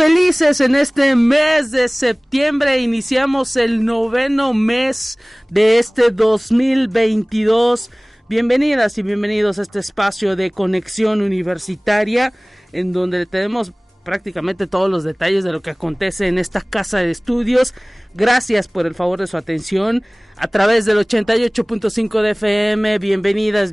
Felices en este mes de septiembre. Iniciamos el noveno mes de este 2022. Bienvenidas y bienvenidos a este espacio de conexión universitaria en donde tenemos prácticamente todos los detalles de lo que acontece en esta casa de estudios. Gracias por el favor de su atención a través del 88.5 de FM. Bienvenidas,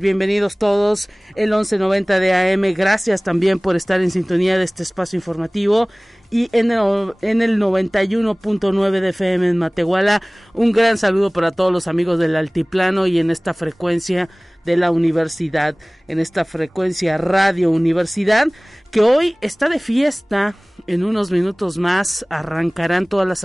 bienvenidos todos. El 1190 de AM. Gracias también por estar en sintonía de este espacio informativo. Y en el, en el 91.9 de FM en Matehuala. Un gran saludo para todos los amigos del Altiplano y en esta frecuencia de la universidad, en esta frecuencia Radio Universidad, que hoy está de fiesta. En unos minutos más arrancarán todas las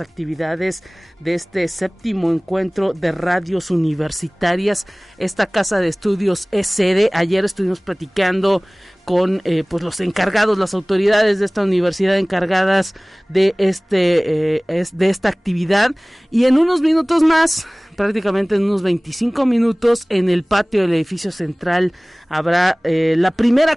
actividades de este séptimo encuentro de radios universitarias. Esta casa de estudios es sede. Ayer estuvimos platicando con eh, pues los encargados, las autoridades de esta universidad encargadas de este eh, de esta actividad. Y en unos minutos más prácticamente en unos 25 minutos en el patio del edificio central habrá eh, la primera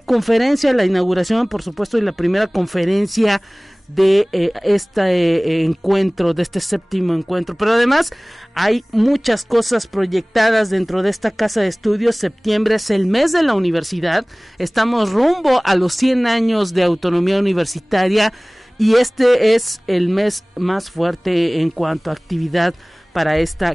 conferencia, la inauguración por supuesto y la primera conferencia de eh, este eh, encuentro, de este séptimo encuentro. Pero además hay muchas cosas proyectadas dentro de esta casa de estudios. Septiembre es el mes de la universidad. Estamos rumbo a los 100 años de autonomía universitaria y este es el mes más fuerte en cuanto a actividad para esta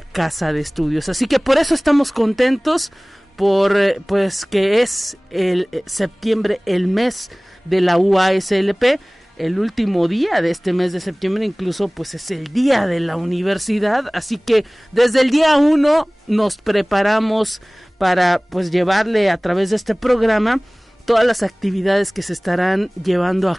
casa de estudios. Así que por eso estamos contentos por eh, pues que es el septiembre el mes de la UASLP el último día de este mes de septiembre incluso pues es el día de la universidad. Así que desde el día uno nos preparamos para pues llevarle a través de este programa todas las actividades que se estarán llevando a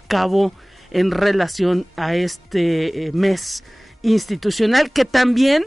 cabo en relación a este eh, mes institucional que también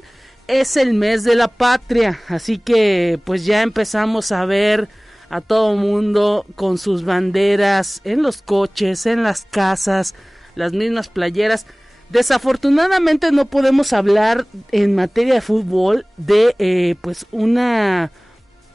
es el mes de la patria, así que pues ya empezamos a ver a todo mundo con sus banderas en los coches, en las casas, las mismas playeras. Desafortunadamente no podemos hablar en materia de fútbol de eh, pues una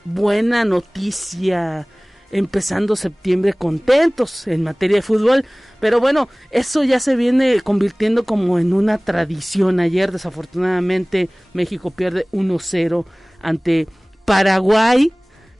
buena noticia empezando septiembre contentos en materia de fútbol. Pero bueno, eso ya se viene convirtiendo como en una tradición. Ayer desafortunadamente México pierde 1-0 ante Paraguay.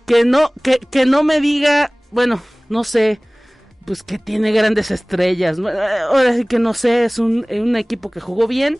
Que no, que, que no me diga, bueno, no sé, pues que tiene grandes estrellas. Ahora sí que no sé, es un, un equipo que jugó bien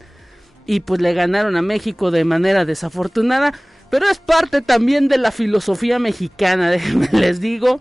y pues le ganaron a México de manera desafortunada pero es parte también de la filosofía mexicana, les digo,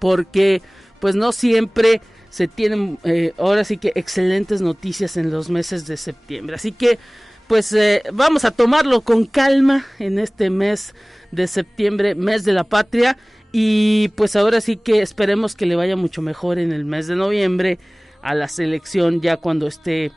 porque pues no siempre se tienen eh, ahora sí que excelentes noticias en los meses de septiembre. Así que pues eh, vamos a tomarlo con calma en este mes de septiembre, mes de la patria. Y pues ahora sí que esperemos que le vaya mucho mejor en el mes de noviembre a la selección ya cuando esté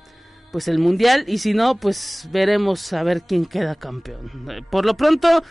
pues el mundial y si no pues veremos a ver quién queda campeón. Por lo pronto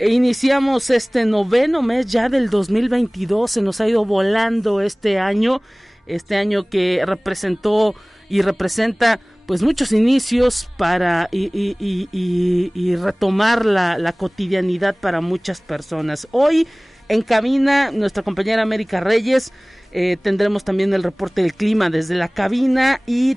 iniciamos este noveno mes ya del 2022, se nos ha ido volando este año, este año que representó y representa pues muchos inicios para y, y, retomar la, la, cotidianidad para muchas personas. Hoy en cabina nuestra compañera América Reyes eh, tendremos también el reporte del clima desde la cabina y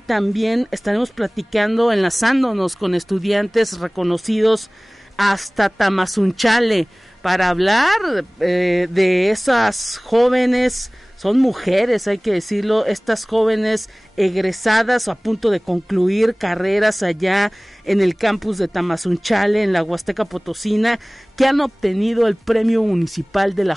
también estaremos platicando, enlazándonos con estudiantes reconocidos hasta Tamazunchale para hablar eh, de esas jóvenes son mujeres, hay que decirlo, estas jóvenes egresadas o a punto de concluir carreras allá en el campus de Tamazunchale, en la Huasteca Potosina, que han obtenido el Premio Municipal de la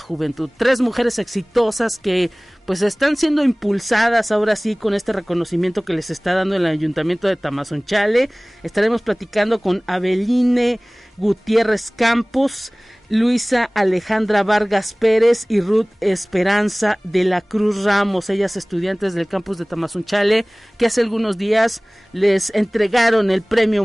Juventud. Tres mujeres exitosas que pues están siendo impulsadas ahora sí con este reconocimiento que les está dando el Ayuntamiento de Tamazunchale. Estaremos platicando con Abeline Gutiérrez Campos, Luisa Alejandra Vargas Pérez y Ruth Esperanza de la Cruz Ramos, ellas estudiantes del campus de Tamazunchale, que hace algunos días les entregaron el Premio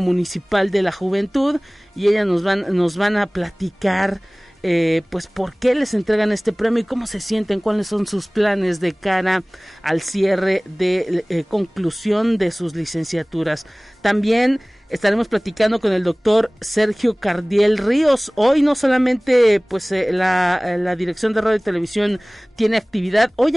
Municipal de la Juventud y ellas nos van, nos van a platicar eh, pues por qué les entregan este premio y cómo se sienten, cuáles son sus planes de cara al cierre de eh, conclusión de sus licenciaturas. También estaremos platicando con el doctor Sergio Cardiel Ríos. Hoy no solamente pues eh, la, eh, la, dirección de radio y televisión tiene actividad, hoy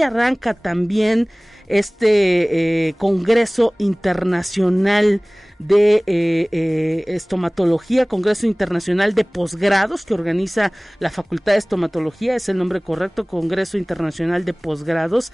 arranca también este eh, Congreso Internacional de eh, Estomatología, Congreso Internacional de Posgrados que organiza la Facultad de Estomatología, es el nombre correcto, Congreso Internacional de Posgrados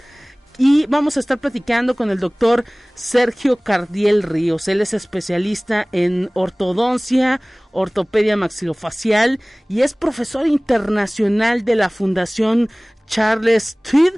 y vamos a estar platicando con el doctor Sergio Cardiel Ríos. Él es especialista en ortodoncia, ortopedia maxilofacial y es profesor internacional de la Fundación Charles Tweed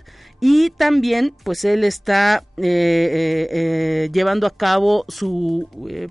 y también pues él está eh, eh, eh, llevando a cabo su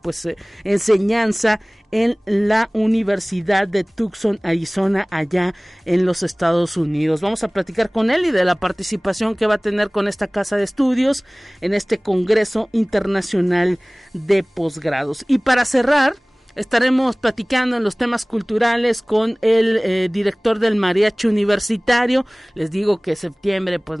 pues enseñanza en la Universidad de Tucson, Arizona, allá en los Estados Unidos. Vamos a platicar con él y de la participación que va a tener con esta casa de estudios en este Congreso Internacional de Posgrados. Y para cerrar, estaremos platicando en los temas culturales con el eh, director del mariachi universitario. Les digo que septiembre pues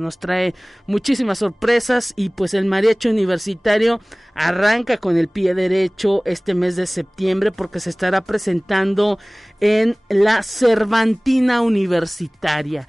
nos trae muchísimas sorpresas y pues el mariachi universitario arranca con el pie derecho este mes de septiembre porque se estará presentando en la Cervantina Universitaria.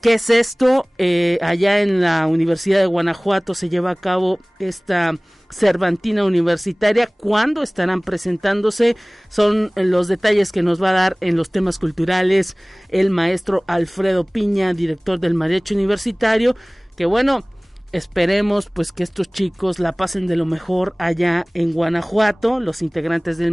¿Qué es esto? Eh, allá en la Universidad de Guanajuato se lleva a cabo esta Cervantina Universitaria. ¿Cuándo estarán presentándose? Son los detalles que nos va a dar en los temas culturales el maestro Alfredo Piña, director del Mariachi Universitario, que bueno, esperemos pues que estos chicos la pasen de lo mejor allá en Guanajuato, los integrantes del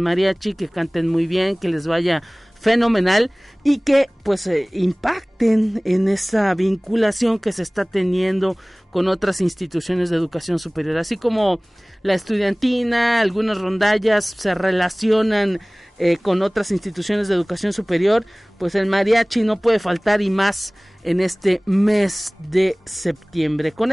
mariachi, que canten muy bien, que les vaya fenomenal y que pues eh, impacten en esa vinculación que se está teniendo con otras instituciones de educación superior, así como la estudiantina, algunas rondallas se relacionan eh, con otras instituciones de educación superior, pues el mariachi no puede faltar y más en este mes de septiembre. Con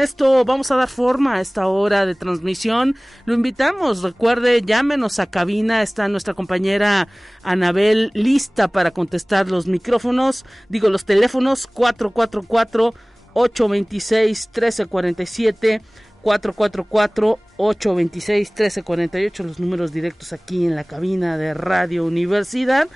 esto vamos a dar forma a esta hora de transmisión. Lo invitamos, recuerde, llámenos a cabina, está nuestra compañera Anabel lista para contestar los micrófonos, digo los teléfonos 444 826 1347 444-826-1348, los números directos aquí en la cabina de Radio Universidad.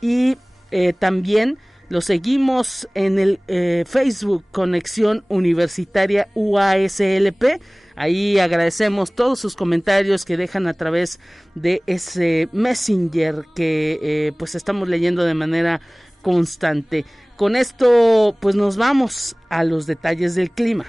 Y eh, también lo seguimos en el eh, Facebook Conexión Universitaria UASLP. Ahí agradecemos todos sus comentarios que dejan a través de ese Messenger que eh, pues estamos leyendo de manera constante. Con esto pues nos vamos a los detalles del clima.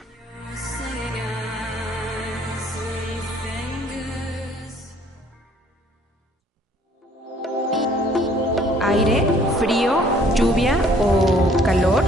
Aire, frío, lluvia o calor.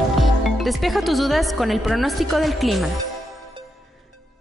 Despeja tus dudas con el pronóstico del clima.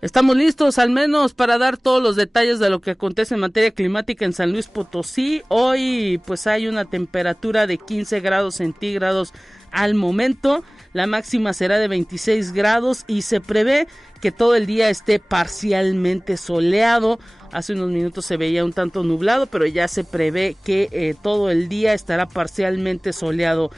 Estamos listos al menos para dar todos los detalles de lo que acontece en materia climática en San Luis Potosí. Hoy pues hay una temperatura de 15 grados centígrados al momento. La máxima será de 26 grados y se prevé que todo el día esté parcialmente soleado. Hace unos minutos se veía un tanto nublado, pero ya se prevé que eh, todo el día estará parcialmente soleado.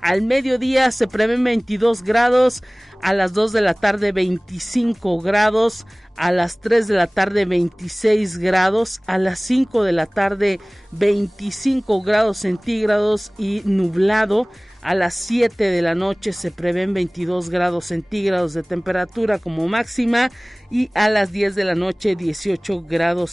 Al mediodía se prevén 22 grados, a las 2 de la tarde 25 grados, a las 3 de la tarde 26 grados, a las 5 de la tarde 25 grados centígrados y nublado. A las 7 de la noche se prevén 22 grados centígrados de temperatura como máxima y a las 10 de la noche 18 grados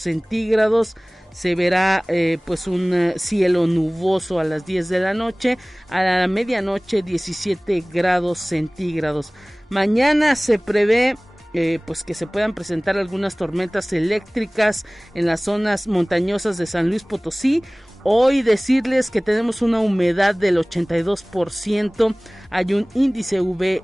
centígrados se verá eh, pues un eh, cielo nuboso a las 10 de la noche, a la medianoche 17 grados centígrados. Mañana se prevé eh, pues que se puedan presentar algunas tormentas eléctricas en las zonas montañosas de San Luis Potosí. Hoy decirles que tenemos una humedad del 82%, hay un índice V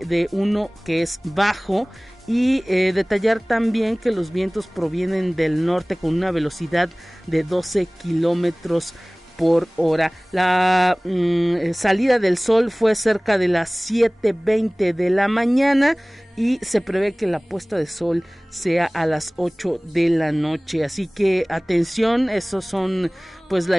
de 1 que es bajo y eh, detallar también que los vientos provienen del norte con una velocidad de 12 kilómetros por hora. La mm, salida del sol fue cerca de las 7.20 de la mañana y se prevé que la puesta de sol sea a las 8 de la noche. Así que atención, esos son pues la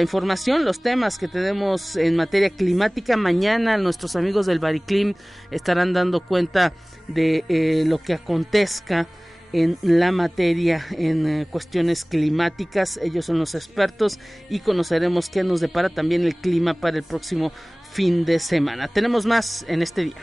información, los temas que tenemos en materia climática. Mañana nuestros amigos del Bariclim estarán dando cuenta de eh, lo que acontezca en la materia en eh, cuestiones climáticas. Ellos son los expertos y conoceremos qué nos depara también el clima para el próximo fin de semana. Tenemos más en este día.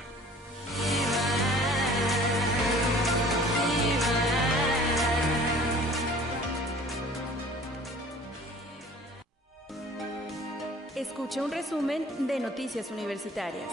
Escucha un resumen de Noticias Universitarias.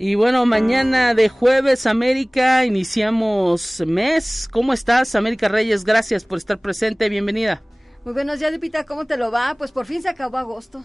Y bueno, mañana de jueves, América, iniciamos mes. ¿Cómo estás, América Reyes? Gracias por estar presente. Bienvenida. Muy buenos días, Lupita. ¿Cómo te lo va? Pues por fin se acabó agosto.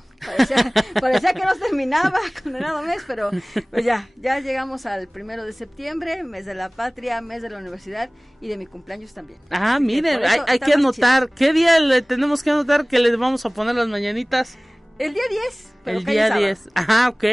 Parecía, que no terminaba, condenado mes, pero pues ya, ya llegamos al primero de septiembre, mes de la patria, mes de la universidad y de mi cumpleaños también. Ah, miren, hay, que anotar. ¿Qué día le tenemos que anotar que le vamos a poner las mañanitas? El día 10 el día 10. Ajá, ok.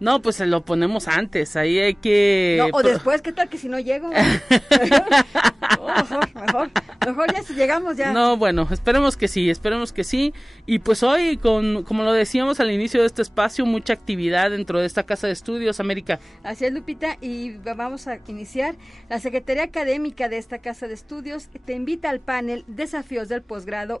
No, pues se lo ponemos antes, ahí hay que... No, o después, ¿qué tal que si no llego? mejor, mejor, mejor ya si llegamos ya. No, bueno, esperemos que sí, esperemos que sí. Y pues hoy, con, como lo decíamos al inicio de este espacio, mucha actividad dentro de esta Casa de Estudios, América. Así es, Lupita, y vamos a iniciar. La Secretaría Académica de esta Casa de Estudios te invita al panel Desafíos del Posgrado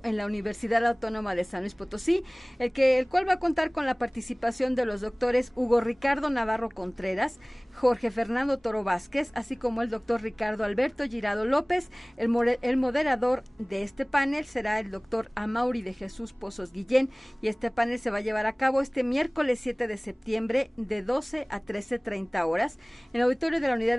en la Universidad Autónoma de San Luis Potosí, el, que, el cual va a contar con la participación de los doctores Hugo Ricardo Navarro Contreras, Jorge Fernando Toro Vázquez, así como el doctor Ricardo Alberto Girado López. El, el, moderador de este panel será el doctor Amauri de Jesús Pozos Guillén y este panel se va a llevar a cabo este miércoles 7 de septiembre de 12 a 13.30 horas en el auditorio de la unidad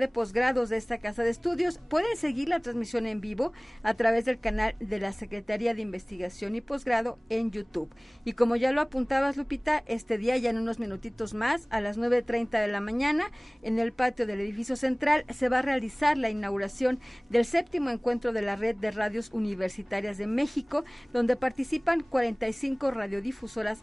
de posgrados de esta casa de estudios. Pueden seguir la transmisión en vivo a través del canal de la Secretaría de Investigación y Posgrado en YouTube. Y como ya lo apuntabas, Lupita, este día ya en unos minutitos más, a las 9.30 de la mañana, en el patio del edificio central se va a realizar la inauguración del séptimo encuentro de la red de radios universitarias de México, donde participan 45 radiodifusoras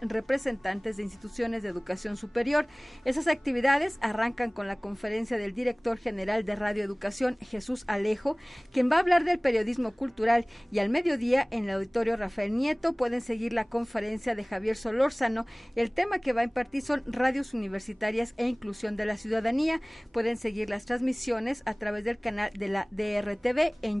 representantes de instituciones de educación superior. Esas actividades arrancan con la conferencia del director general de Radio Educación, Jesús Alejo, quien va a hablar del periodismo cultural y al mediodía en el auditorio Rafael Nieto pueden seguir la conferencia de Javier Solórzano. El tema que va a impartir son radios universitarias e inclusión de la ciudadanía Pueden seguir las transmisiones a través del canal de la DRTV en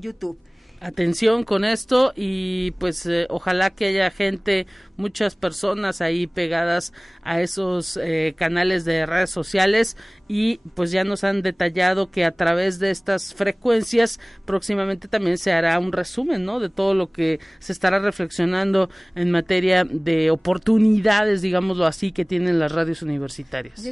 YouTube. Atención con esto y pues eh, ojalá que haya gente, muchas personas ahí pegadas a esos eh, canales de redes sociales y pues ya nos han detallado que a través de estas frecuencias próximamente también se hará un resumen, ¿no? De todo lo que se estará reflexionando en materia de oportunidades, digámoslo así, que tienen las radios universitarias.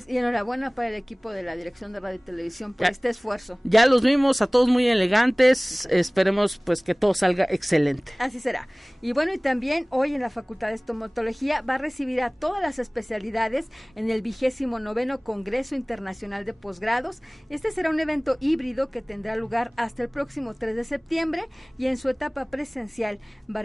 Y enhorabuena para el equipo de la Dirección de Radio y Televisión por este esfuerzo. Ya los vimos a todos muy elegantes, esperemos pues que todo salga excelente. Así será. Y bueno, y también hoy en la Facultad de Estomatología va a recibir a todas las especialidades en el vigésimo noveno Congreso Internacional de Posgrados. Este será un evento híbrido que tendrá lugar hasta el próximo 3 de septiembre y en su etapa presencial va a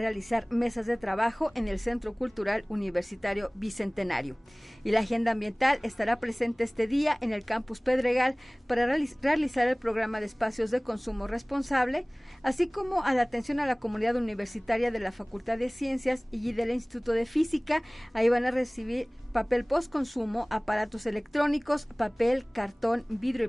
realizar mesas de trabajo en el Centro Cultural Universitario Bicentenario. Y la agenda ambiental estará presente este día en el campus Pedregal para realizar el programa de espacios de consumo responsable, así como a la atención a la comunidad universitaria de la Facultad de Ciencias y del Instituto de Física. Ahí van a recibir papel postconsumo, aparatos electrónicos, papel, cartón, vidrio y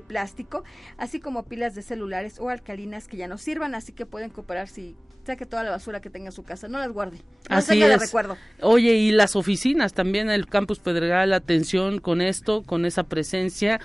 plástico, así como pilas de celulares o alcalinas que ya no sirvan, así que pueden cooperar si saque toda la basura que tenga en su casa, no las guarde. Así es. recuerdo. Oye, y las oficinas también, el campus Pedregal, atención con esto, con esa presencia,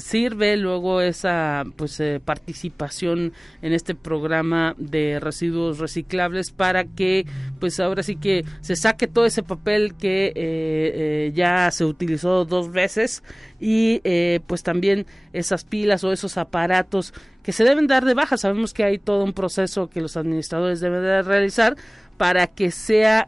sirve luego esa pues eh, participación en este programa de residuos reciclables para que pues ahora sí que se saque todo ese papel que eh, eh, ya se utilizó dos veces y pues también esas pilas o esos aparatos que se deben dar de baja. Sabemos que hay todo un proceso que los administradores deben de realizar para que sea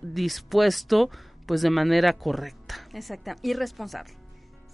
dispuesto pues de manera correcta. Exacta y responsable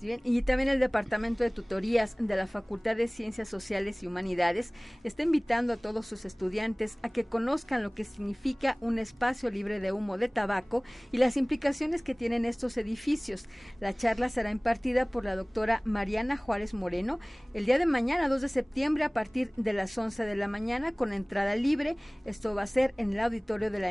Y también el Departamento de Tutorías de la Facultad de Ciencias Sociales y Humanidades está invitando a todos sus estudiantes a que conozcan lo que significa un espacio libre de humo de tabaco y las implicaciones que tienen estos edificios. La charla será impartida por la doctora Mariana Juárez Moreno el día de mañana, 2 de septiembre, a partir de las 11 de la mañana, con entrada libre. Esto va a ser en el auditorio de la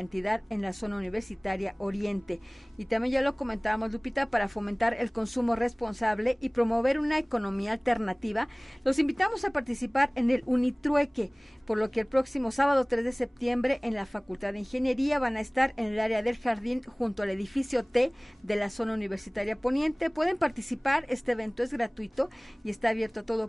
entidad en la zona universitaria Oriente. Y también ya lo comentábamos, Lupita, para fomentar el consumo responsable y promover una economía alternativa, los invitamos a participar en el Unitrueque, por lo que el próximo sábado 3 de septiembre en la Facultad de Ingeniería van a estar en el área del jardín junto al edificio T de la zona universitaria poniente. Pueden participar, este evento es gratuito y está abierto a todo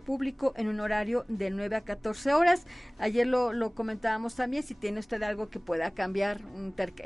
público en un horario de 9 a 14 horas. Ayer lo, lo comentábamos también, si tiene usted algo que pueda cambiar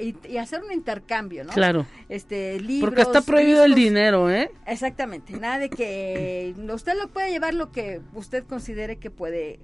y, hacer un intercambio, ¿no? Claro. Este, libros, Porque está prohibido el dinero, ¿eh? Exactamente, nada de que usted lo puede llevar lo que usted considere que puede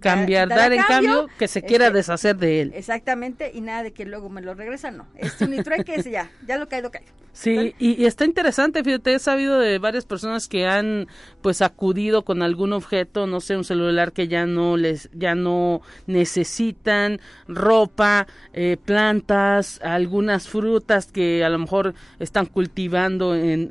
cambiar, dar, en cambio, que se quiera este, deshacer de él. Exactamente, y nada de que luego me lo regresan, no. Es un que es ya, ya lo caído, caído. Sí, y, está interesante, fíjate, he sabido de varias personas que han pues acudido con algún objeto, no sé, un celular que ya no les, ya no necesitan, ropa, eh, plantas, algunas frutas que a lo mejor están cultivando en,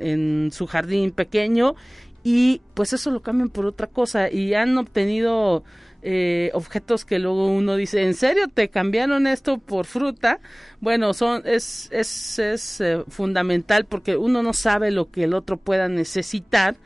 en su jardín pequeño y pues eso lo cambian por otra cosa y han obtenido eh, objetos que luego uno dice, ¿en serio te cambiaron esto por fruta? Bueno, son es es, es eh, fundamental porque uno no sabe lo que el otro pueda necesitar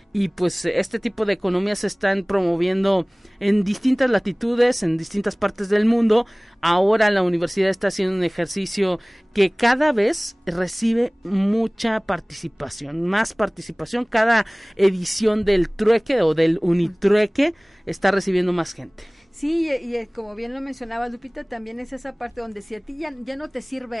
y pues este tipo de economías se están promoviendo en distintas latitudes, en distintas partes del mundo. Ahora la universidad está haciendo un ejercicio que cada vez recibe mucha participación, más participación. Cada edición del trueque o del unitrueque está recibiendo más gente. Sí, y, y, como bien lo mencionaba Lupita, también es esa parte donde si a ti ya, ya, no te sirve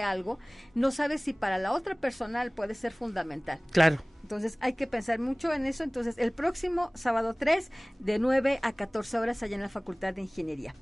algo, no sabes si para la otra persona puede ser fundamental. Claro. Entonces hay que pensar mucho en eso. Entonces el próximo sábado 3 de 9 a 14 horas allá en la Facultad de Ingeniería.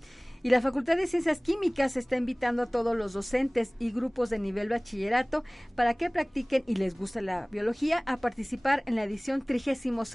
Y la Facultad de Ciencias Químicas está invitando a todos los docentes y grupos de nivel bachillerato para que practiquen y les guste la biología a participar en la edición 32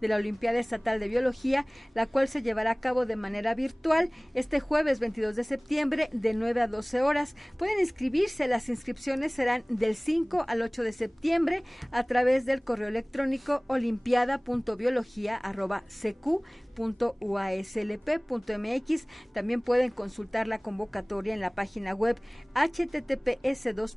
de la Olimpiada Estatal de Biología, la cual se llevará a cabo de manera virtual este jueves 22 de septiembre de 9 a 12 horas. Pueden inscribirse, las inscripciones serán del 5 al 8 de septiembre a través del correo electrónico olimpiada.biología.cq .uaslp.mx. También pueden consultar la convocatoria en la página web https dos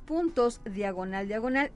puntos diagonal diagonal.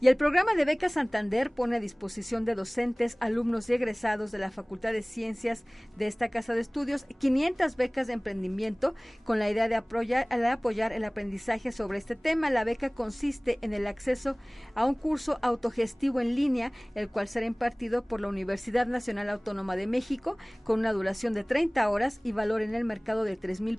Y el programa de Beca Santander pone a disposición de docentes, alumnos y egresados de la Facultad de Ciencias de esta casa de estudios 500 becas de emprendimiento con la idea de de apoyar el aprendizaje sobre este tema. La beca consiste en el acceso a un curso autogestivo en línea el cual será impartido por la Universidad Nacional Autónoma de México con una duración de 30 horas y valor en el mercado de 3 mil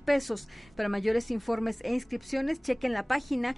pesos. Para mayores informes e inscripciones, chequen la página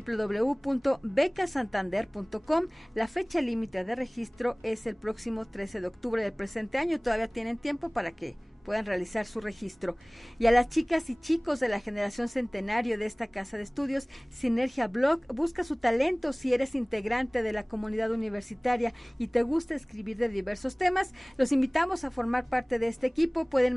www.becasantander.com. La fecha límite de registro es el próximo 13 de octubre del presente año. Todavía tienen tiempo para que puedan realizar su registro. Y a las chicas y chicos de la generación centenario de esta casa de estudios, Sinergia Blog, busca su talento si eres integrante de la comunidad universitaria y te gusta escribir de diversos temas. Los invitamos a formar parte de este equipo. Pueden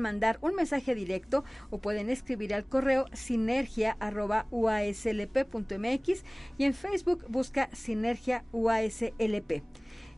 mandar un mensaje directo o pueden escribir al correo sinergia.uaslp.mx y en Facebook busca Sinergia UASLP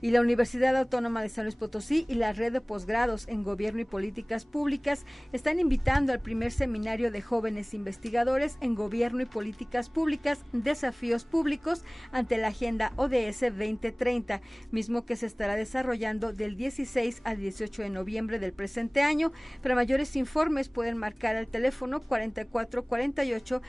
y la Universidad Autónoma de San Luis Potosí y la red de posgrados en Gobierno y Políticas Públicas están invitando al primer seminario de jóvenes investigadores en Gobierno y Políticas Públicas, Desafíos Públicos ante la Agenda ODS 2030, mismo que se estará desarrollando del 16 al 18 de noviembre del presente año. Para mayores informes pueden marcar al teléfono 44 48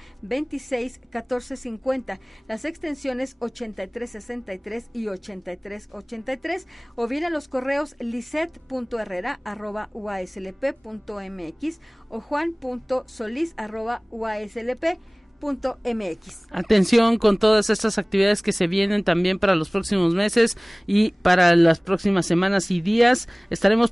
26 14 50, las extensiones 83 63 y 83 80 o bien a los correos liset.herrera.uaslp.mx o juan.solis.uaslp.mx huasteca.mx. Atención con todas estas actividades que se vienen también para los próximos meses y para las próximas semanas y días. Estaremos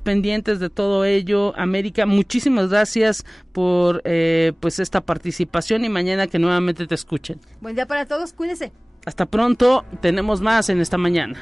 pendientes de todo ello. América, muchísimas gracias por eh, pues esta participación y mañana que nuevamente te escuchen. Buen día para todos, cuídese. Hasta pronto, tenemos más en esta mañana.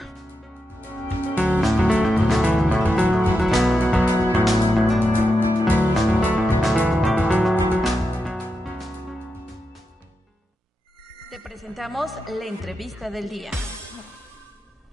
Presentamos la entrevista del día.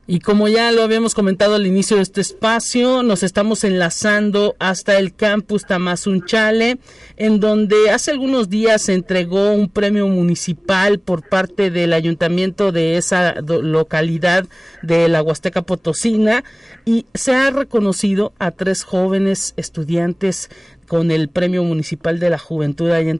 Y como ya lo habíamos comentado al inicio de este espacio, nos estamos enlazando hasta el campus Tamazunchale, en donde hace algunos días se entregó un premio municipal por parte del ayuntamiento de esa localidad de la Huasteca Potosina y se ha reconocido a tres jóvenes estudiantes con el Premio Municipal de la Juventud allá en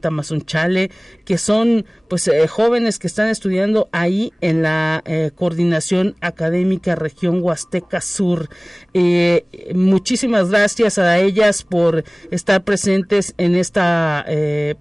Tamazunchale, que son pues eh, jóvenes que están estudiando ahí en la eh, Coordinación Académica Región Huasteca Sur. Eh, muchísimas gracias a ellas por estar presentes en esta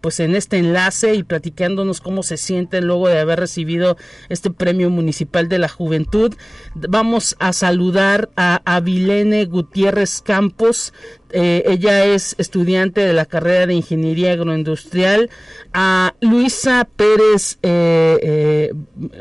pues en este enlace y platicándonos cómo se sienten luego de haber recibido este Premio Municipal de la Juventud. Vamos a saludar a Avilene Gutiérrez Campos, eh, ella es estudiante de la carrera de Ingeniería Agroindustrial, a Luisa Pérez, eh, eh,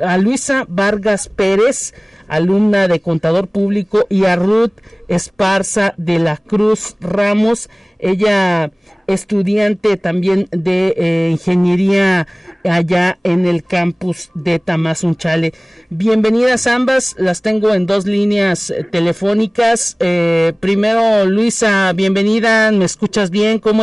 a Luisa Vargas Pérez, alumna de Contador Público, y a Ruth Esparza de la Cruz Ramos, ella estudiante también de eh, ingeniería allá en el campus de Tamazunchale. Bienvenidas ambas, las tengo en dos líneas eh, telefónicas. Eh, primero, Luisa, bienvenida, ¿me escuchas bien? ¿Cómo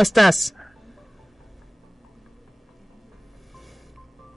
estás?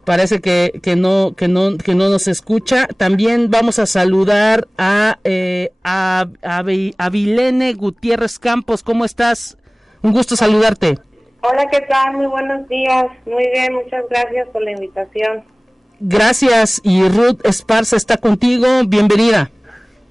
parece que, que, no que no que no nos escucha también vamos a saludar a a, a, Vilene Gutiérrez Campos cómo estás un gusto saludarte. Hola, ¿qué tal? Muy buenos días. Muy bien, muchas gracias por la invitación. Gracias y Ruth Esparza está contigo. Bienvenida.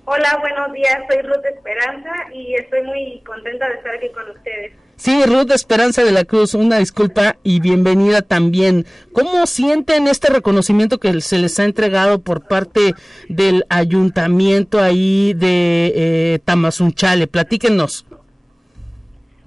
Hola, buenos días. Soy Ruth Esperanza y estoy muy contenta de estar aquí con ustedes. Sí, Ruth Esperanza de la Cruz, una disculpa y bienvenida también. ¿Cómo sienten este reconocimiento que se les ha entregado por parte del ayuntamiento ahí de eh, Tamazunchale? Platíquenos.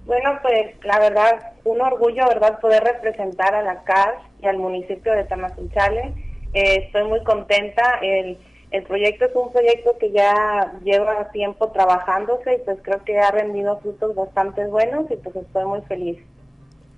Bueno, pues la verdad, un orgullo, ¿verdad?, poder representar a la CAS y al municipio de Tamazunchale. Eh, estoy muy contenta. El, el proyecto es un proyecto que ya lleva tiempo trabajándose y pues creo que ha rendido frutos bastante buenos y pues estoy muy feliz.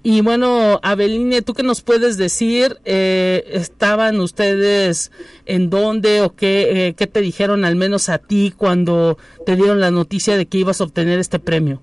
Y bueno, Abeline, ¿tú qué nos puedes decir? Eh, ¿Estaban ustedes en dónde o qué, eh, qué te dijeron al menos a ti cuando te dieron la noticia de que ibas a obtener este premio?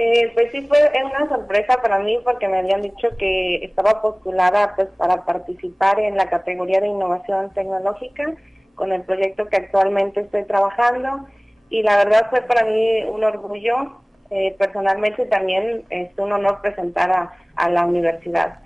Eh, pues sí fue una sorpresa para mí porque me habían dicho que estaba postulada pues para participar en la categoría de innovación tecnológica con el proyecto que actualmente estoy trabajando. Y la verdad fue para mí un orgullo. Eh, personalmente también es un honor presentar a, a la universidad.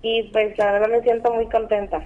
Y pues la verdad me siento muy contenta.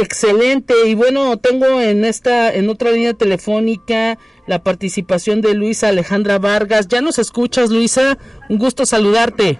Excelente y bueno tengo en esta en otra línea telefónica la participación de Luisa Alejandra Vargas. ¿Ya nos escuchas, Luisa? Un gusto saludarte.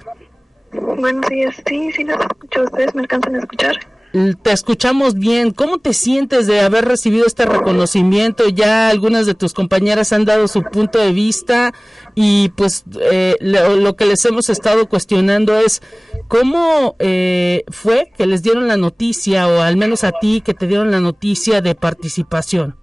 Buenos días. Sí, sí, los escucho. ¿Ustedes me alcanzan a escuchar? Te escuchamos bien. ¿Cómo te sientes de haber recibido este reconocimiento? Ya algunas de tus compañeras han dado su punto de vista y pues eh, lo, que les hemos estado cuestionando es cómo eh, fue que les dieron la noticia o al menos a ti que te dieron la noticia de participación.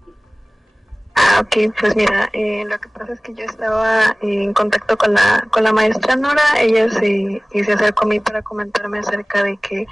Ah, ok, pues mira, eh, lo que pasa es que yo estaba en contacto con la, con la maestra Nora, ella se, se acercó a mí para comentarme acerca de que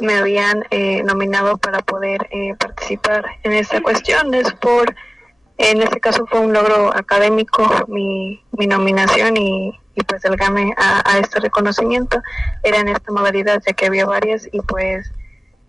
me habían eh, nominado para poder eh, participar en esta cuestión. Es por, en este caso fue un logro académico mi, mi nominación y, y pues el GAME a, este reconocimiento era en esta modalidad ya que había varias y pues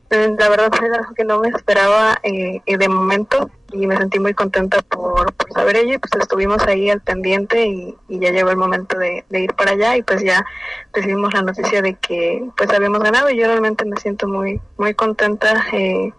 la verdad fue algo que no me esperaba eh, de momento y me sentí muy contenta por, saber ello y pues estuvimos ahí al pendiente y, ya llegó el momento de, ir para allá y pues ya recibimos la noticia de que pues habíamos ganado y yo realmente me siento muy muy contenta, eh,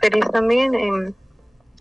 feliz también.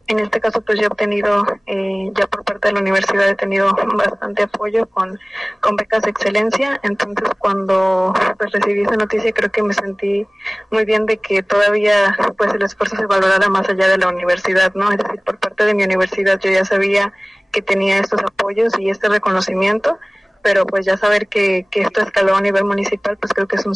en este caso pues yo he obtenido, eh, ya por parte de la universidad he tenido bastante apoyo con, con becas de excelencia, entonces cuando pues recibí esa noticia creo que me sentí muy bien de que todavía pues el esfuerzo se valorara más allá de la universidad, ¿no? Es decir, por parte de mi universidad yo ya sabía que tenía estos apoyos y este reconocimiento, pero pues ya saber que, esto escaló a nivel municipal pues creo que es un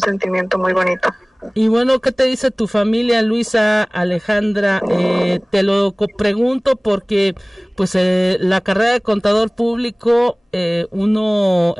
sentimiento muy bonito. Y bueno, ¿qué te dice tu familia, Luisa, Alejandra? Eh, te lo pregunto porque, pues, eh, la carrera de contador público, eh, uno,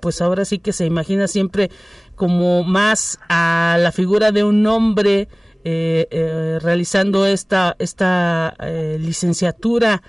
pues, ahora sí que se imagina siempre como más a la figura de un hombre realizando esta esta licenciatura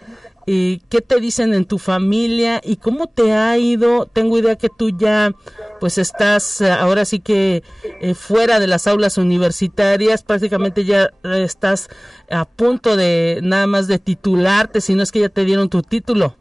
qué te dicen en tu familia y cómo te ha ido. Tengo idea que tú ya pues estás eh, ahora sí que eh, fuera de las aulas universitarias, prácticamente ya estás a punto de nada más de titularte, si no es que ya te dieron tu título.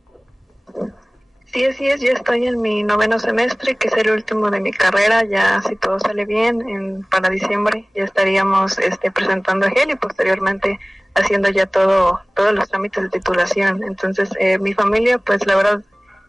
Sí, así es, yo estoy en mi noveno semestre, que es el último de mi carrera, ya si todo sale bien, en, para diciembre ya estaríamos este, presentando a GEL y posteriormente haciendo ya todo todos los trámites de titulación. Entonces, eh, mi familia, pues la verdad,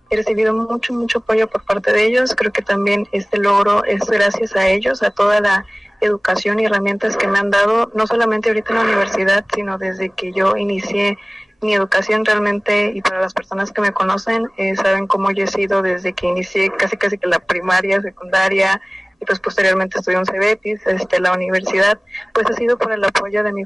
he recibido mucho, mucho apoyo por parte de ellos. Creo que también este logro es gracias a ellos, a toda la educación y herramientas que me han dado, no solamente ahorita en la universidad, sino desde que yo inicié mi educación realmente, y para las personas que me conocen, eh, saben cómo yo he sido desde que inicié casi casi que la primaria, secundaria, y pues posteriormente estudié un CBEPIS, este, la universidad, pues ha sido por el apoyo de mi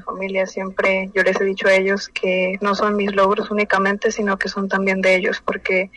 familia. Siempre yo les he dicho a ellos que no son mis logros únicamente, sino que son también de ellos, porque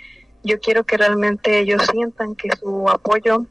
yo quiero que realmente ellos sientan que su apoyo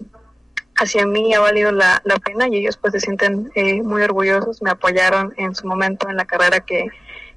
hacia mí ha valido la, la pena y ellos pues se sienten eh, muy orgullosos, me apoyaron en su momento en la carrera que,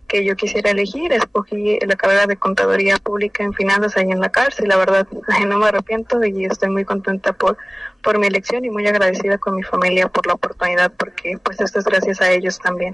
que yo quisiera elegir. Escogí la carrera de contaduría pública en finanzas ahí en la cárcel. La verdad, no me arrepiento y estoy muy contenta por, por mi elección y muy agradecida con mi familia por la oportunidad, porque pues esto es gracias a ellos también.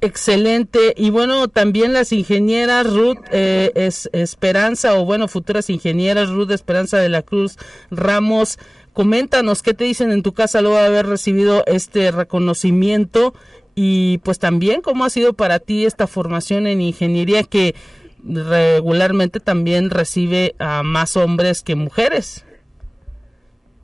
Excelente. Y bueno, también las ingenieras Ruth eh, es Esperanza, o bueno, futuras ingenieras Ruth Esperanza de la Cruz Ramos. Coméntanos qué te dicen en tu casa luego de haber recibido este reconocimiento y pues también cómo ha sido para ti esta formación en ingeniería que regularmente también recibe a más hombres que mujeres.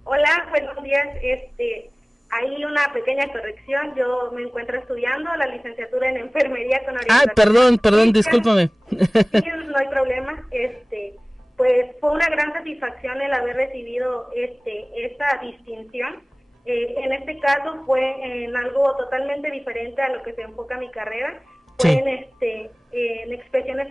Hola, buenos días. Este, hay una pequeña corrección. Yo me encuentro estudiando la licenciatura en enfermería con Ah, perdón, perdón, discúlpame. Sí, no hay problema. Este, pues fue una gran satisfacción el haber recibido este esta distinción eh, en este caso fue en algo totalmente diferente a lo que se enfoca mi carrera. Fue en, este, en expresiones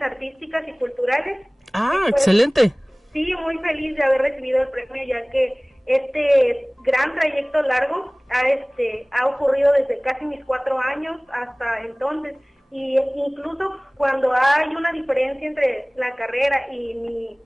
artísticas y culturales. Ah, excelente. Sí, muy feliz de haber recibido el premio, ya que este gran trayecto largo ha, este, ha ocurrido desde casi mis cuatro años hasta entonces. Y incluso cuando hay una diferencia entre la carrera y mi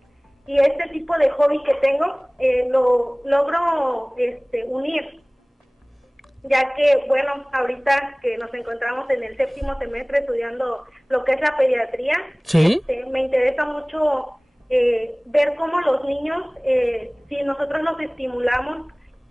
y este tipo de hobby que tengo eh, lo logro este, unir. Ya que bueno ahorita que nos encontramos en el séptimo semestre estudiando lo que es la pediatría este, me interesa mucho eh, ver cómo los niños eh, si nosotros los estimulamos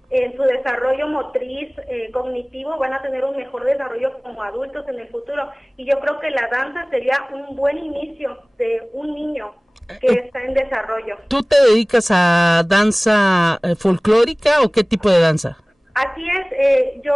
en su desarrollo motriz, cognitivo, van a tener un mejor desarrollo como adultos en el futuro. Y yo creo que la danza sería un buen inicio de un niño que eh, está en desarrollo. ¿Tú te dedicas a danza eh, folclórica o qué tipo de danza? Así es, eh, yo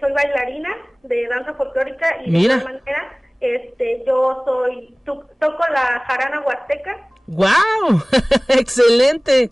soy bailarina de danza folclórica y de igual manera este, yo soy, toco la jarana huasteca. ¡Wow! ¡Excelente!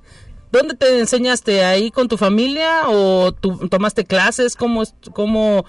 ¿Dónde te enseñaste? ¿Ahí con tu familia o tú tomaste clases? ¿Cómo, cómo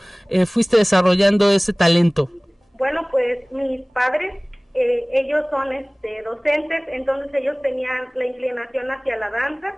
fuiste desarrollando ese talento? Bueno, pues mis padres eh, ellos son este, docentes, entonces ellos tenían la inclinación hacia la danza.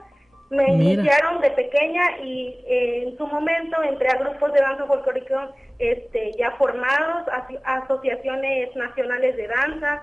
Me iniciaron de pequeña y eh, en su momento entré a grupos de danza folclórica este, ya formados, asociaciones nacionales de danza,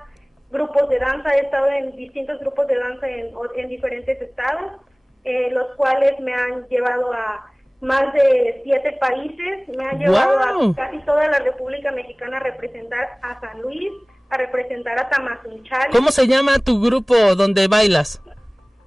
grupos de danza, he estado en distintos grupos de danza en, en diferentes estados, eh, los cuales me han llevado a más de siete países, me han llevado a casi toda la República Mexicana a representar a San Luis, a representar a Tamazunchal. ¿Cómo se llama tu grupo donde bailas?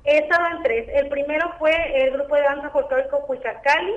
He estado en tres. El primero fue el grupo de danza folclórico Cuicacali,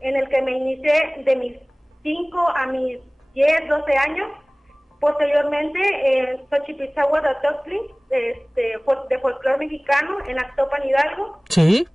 en el que me inicié de mis 5 a mis 10, 12 años. Posteriormente, en Xochipizahua de este, de folclore mexicano, en Actopan Hidalgo. Sí.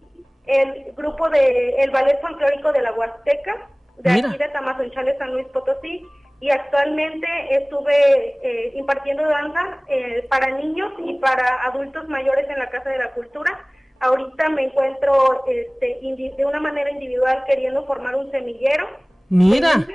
El grupo de el ballet folclórico de la Huasteca, de aquí de Tamazunchale, San Luis Potosí. Y actualmente estuve eh, impartiendo danza eh, para niños y para adultos mayores en la Casa de la Cultura. Ahorita me encuentro este, de una manera individual queriendo formar un semillero. Mira.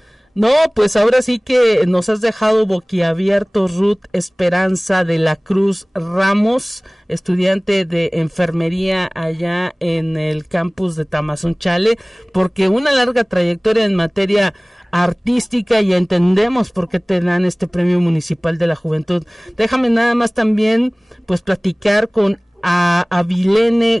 No, pues ahora sí que nos has dejado boquiabierto Ruth Esperanza de la Cruz Ramos, estudiante de enfermería allá en el campus de Tamazunchale, porque una larga trayectoria en materia artística y entendemos por qué te dan este premio municipal de la juventud. Déjame nada más también pues platicar con a Avilene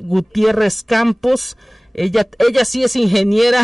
Gutiérrez Campos, ella, ella sí es ingeniera,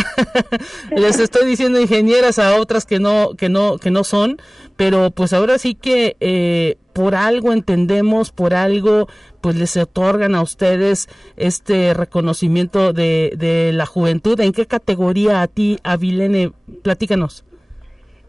les estoy diciendo ingenieras a otras que no, que no, que no son, pero pues ahora sí que eh, por algo entendemos, por algo pues les otorgan a ustedes este reconocimiento de, de la juventud. ¿En qué categoría a ti, Avilene? Platícanos.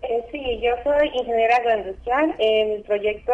Eh, sí, yo soy ingeniera agroindustrial. En el proyecto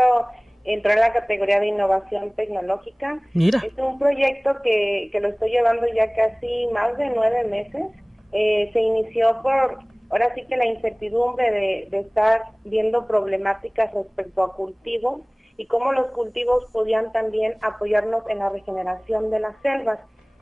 entró en la categoría de innovación tecnológica. Mira. Es un proyecto que, que lo estoy llevando ya casi más de nueve meses. Eh, se inició por, ahora sí que la incertidumbre de, de estar viendo problemáticas respecto a cultivos y cómo los cultivos podían también apoyarnos en la regeneración de las selvas.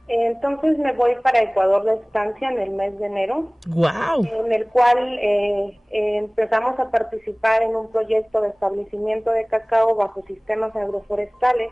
Entonces me voy para Ecuador de estancia en el mes de enero, wow. en el cual eh, empezamos a participar en un proyecto de establecimiento de cacao bajo sistemas agroforestales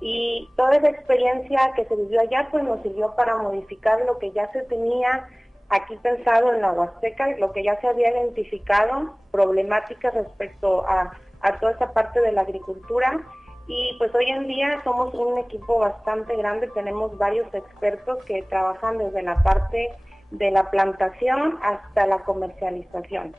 y toda esa experiencia que se vivió allá pues nos sirvió para modificar lo que ya se tenía aquí pensado en la Huasteca, lo que ya se había identificado, problemáticas respecto a, a toda esa parte de la agricultura y pues hoy en día somos un equipo bastante grande, tenemos varios expertos que trabajan desde la parte de la plantación hasta la comercialización.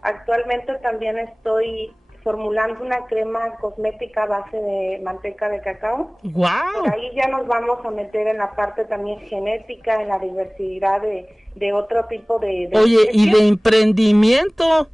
Actualmente también estoy formulando una crema cosmética a base de manteca de cacao. ¡Wow! ahí ya nos vamos a meter en la parte también genética, en la diversidad de, de otro tipo de... Oye, ¿y de emprendimiento?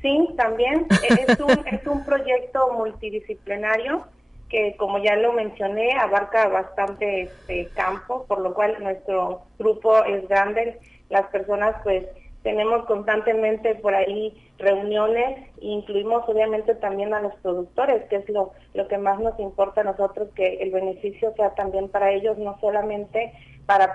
Sí, también. es, un, es un proyecto multidisciplinario que como ya lo mencioné, abarca bastante este campo, por lo cual nuestro grupo es grande. Las personas pues tenemos constantemente por ahí reuniones e incluimos obviamente también a los productores, que es lo, lo que más nos importa a nosotros, que el beneficio sea también para ellos, no solamente para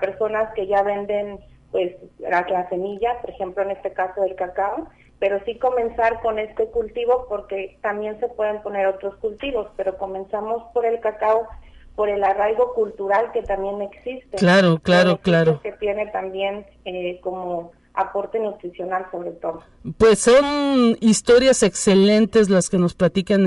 personas que ya venden pues la, la semilla, por ejemplo en este caso del cacao, pero sí comenzar con este cultivo porque también se pueden poner otros cultivos, pero comenzamos por el cacao por el arraigo cultural que también existe. Claro, claro, claro. Que tiene también eh, como aporte nutricional sobre todo. Pues son historias excelentes las que nos platican,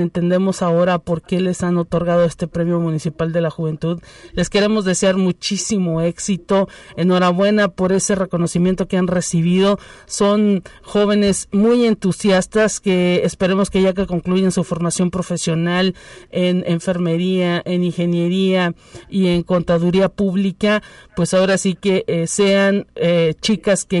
entendemos ahora por qué les han otorgado este Premio Municipal de la Juventud. Les queremos desear muchísimo éxito, enhorabuena por ese reconocimiento que han recibido. Son jóvenes muy entusiastas que esperemos que ya que concluyan su formación profesional en enfermería, en ingeniería y en contaduría pública, pues ahora sí que eh, sean eh, chicas que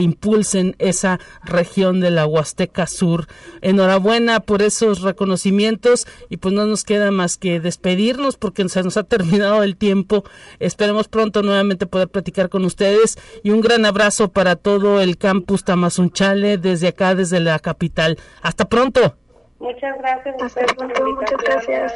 impulsen esa región de la Huasteca Sur. Enhorabuena por esos reconocimientos y pues no nos queda más que despedirnos porque se nos ha terminado el tiempo. Esperemos pronto nuevamente poder platicar con ustedes y un gran abrazo para todo el campus Tamazunchale desde acá, desde la capital. Hasta pronto. Muchas gracias. muchas gracias.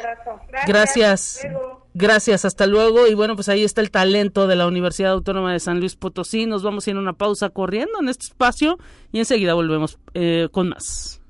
Gracias. Gracias, hasta luego. Y bueno, pues ahí está el talento de la Universidad Autónoma de San Luis Potosí. Nos vamos a ir a una pausa corriendo en este espacio y enseguida volvemos eh, con más.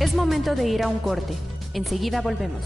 Es momento de ir a un corte. Enseguida volvemos.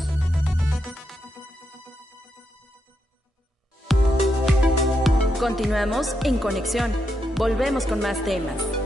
Continuamos en conexión. Volvemos con más temas.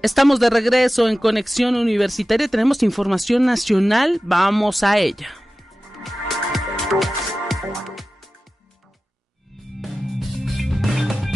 Estamos de regreso en Conexión Universitaria. Tenemos información nacional. Vamos a ella.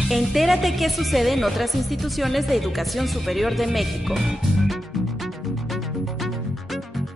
Entérate qué sucede en otras instituciones de educación superior de México.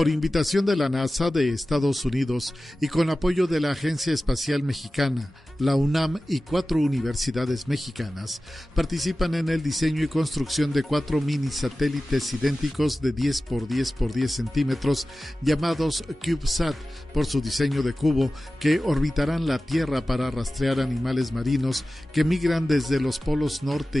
Por invitación de la NASA de Estados Unidos y con apoyo de la Agencia Espacial Mexicana, la UNAM y cuatro universidades mexicanas, participan en el diseño y construcción de cuatro mini satélites idénticos de 10 por 10 por 10 centímetros llamados CubeSat por su diseño de cubo que orbitarán la Tierra para rastrear animales marinos que migran desde los polos norte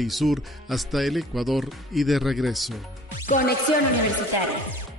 y sur hasta el Ecuador y de regreso. Conexión Universitaria.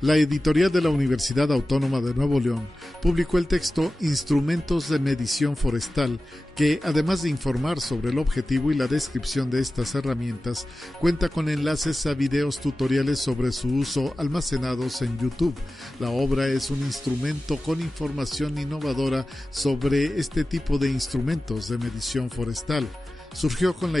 La editorial de la Universidad Autónoma de Nuevo León publicó el texto Instrumentos de Medición Forestal, que además de informar sobre el objetivo y la descripción de estas herramientas, cuenta con enlaces a videos tutoriales sobre su uso almacenados en YouTube. La obra es un instrumento con información innovadora sobre este tipo de instrumentos de medición forestal surgió con la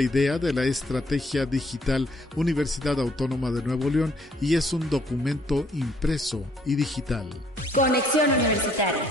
idea de la Estrategia Digital Universidad Autónoma de Nuevo León y es un documento impreso y digital. Conexión Universitaria.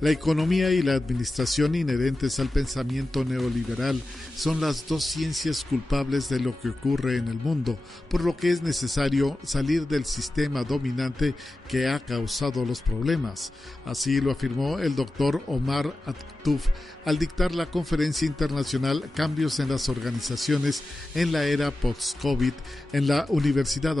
La economía y la administración inherentes al pensamiento neoliberal son las dos ciencias culpables de lo que ocurre en el mundo, por lo que es necesario salir del sistema dominante que ha causado los problemas. Así lo afirmó el doctor Omar Atuf al dictar la conferencia internacional Cambios en las organizaciones en la era post-COVID en la Universidad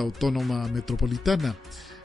Autónoma Metropolitana.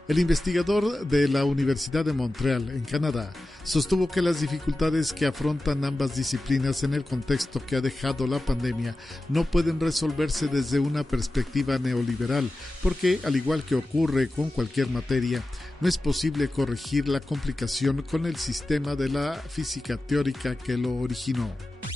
El investigador de la Universidad de Montreal, en Canadá, sostuvo que las dificultades que afrontan ambas disciplinas en el contexto que ha dejado la pandemia no pueden resolverse desde una perspectiva neoliberal, porque, al igual que ocurre con cualquier materia, no es posible corregir la complicación con el sistema de la física teórica que lo originó.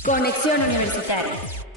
Conexión Universitaria.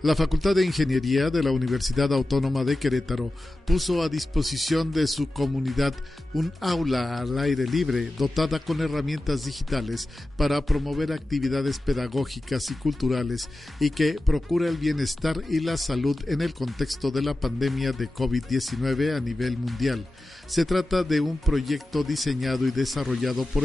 La Facultad de Ingeniería de la Universidad Autónoma de Querétaro puso a disposición de su comunidad un aula al aire libre dotada con herramientas digitales para promover actividades pedagógicas y culturales y que procura el bienestar y la salud en el contexto de la pandemia de COVID-19 a nivel mundial. Se trata de un proyecto diseñado y desarrollado por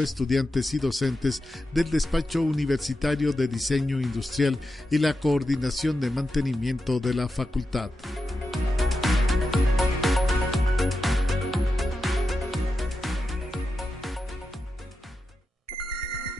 estudiantes y docentes del Despacho Universitario de Diseño Industrial y la Coordinación de Mantenimiento de la Facultad.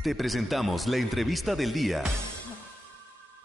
Te presentamos la entrevista del día.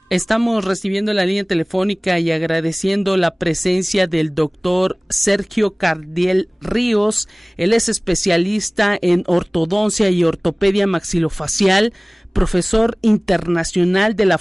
Estamos recibiendo la línea telefónica y agradeciendo la presencia del doctor Sergio Cardiel Ríos. Él es especialista en ortodoncia y ortopedia maxilofacial, profesor internacional de la,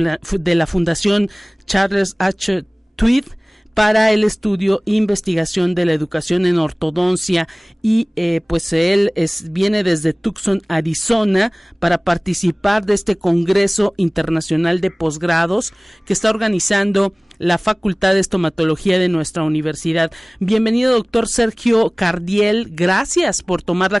de la Fundación Charles H. Tweed para el estudio e investigación de la educación en ortodoncia y eh, pues él es, viene desde Tucson, Arizona para participar de este Congreso Internacional de Posgrados que está organizando la Facultad de Estomatología de nuestra universidad. Bienvenido, doctor Sergio Cardiel. Gracias por tomar la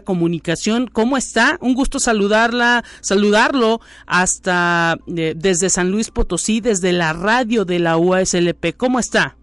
comunicación. ¿Cómo está? Un gusto saludarla, saludarlo hasta eh, desde San Luis Potosí, desde la radio de la UASLP. ¿Cómo está?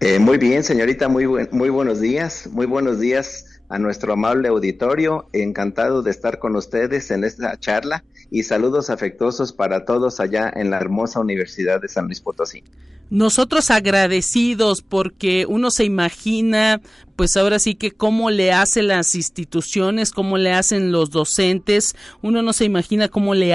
Eh, muy bien, señorita, muy, muy buenos días, muy buenos días a nuestro amable auditorio. Encantado de estar con ustedes en esta charla y saludos afectuosos para todos allá en la hermosa Universidad de San Luis Potosí. Nosotros agradecidos porque uno se imagina, pues ahora sí que cómo le hacen las instituciones, cómo le hacen los docentes, uno no se imagina cómo le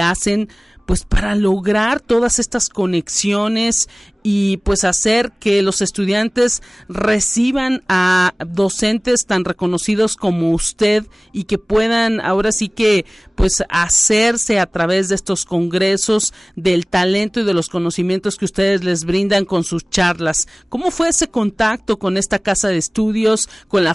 hacen pues para lograr todas estas conexiones y pues hacer que los estudiantes reciban a docentes tan reconocidos como usted y que puedan ahora sí que pues hacerse a través de estos congresos del talento y de los conocimientos que ustedes les brindan con sus charlas. ¿Cómo fue ese contacto con esta casa de estudios, con la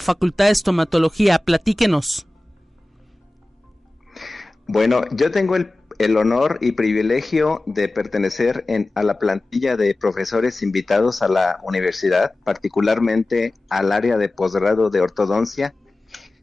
Facultad de Estomatología? Platíquenos. Bueno, yo tengo el el honor y privilegio de pertenecer a la plantilla de profesores invitados a la universidad, particularmente al área de posgrado de ortodoncia,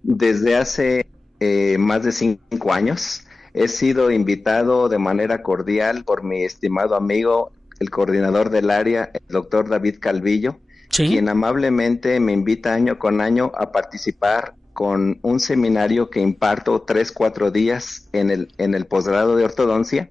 desde hace eh, más de cinco años. He sido invitado de manera cordial por mi estimado amigo, el coordinador del área, el doctor David Calvillo, quien amablemente me invita año con año a participar con un seminario que imparto tres, cuatro días en el, en el posgrado de ortodoncia,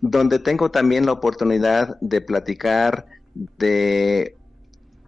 donde tengo también la oportunidad de platicar de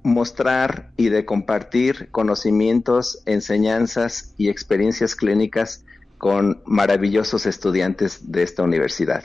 mostrar y de compartir conocimientos, enseñanzas y experiencias clínicas con maravillosos estudiantes de esta universidad.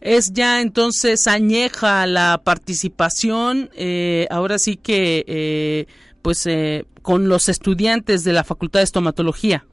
Es ya entonces añeja la participación, eh, ahora sí que eh, pues eh, con los estudiantes de la Facultad de Estomatología.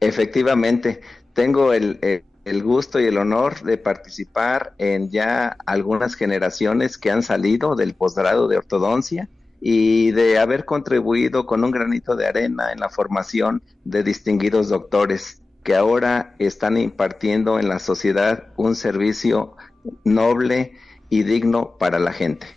Efectivamente, tengo el, el gusto y el honor de participar en ya algunas generaciones que han salido del posgrado de ortodoncia y de haber contribuido con un granito de arena en la formación de distinguidos doctores que ahora están impartiendo en la sociedad un servicio noble y digno para la gente.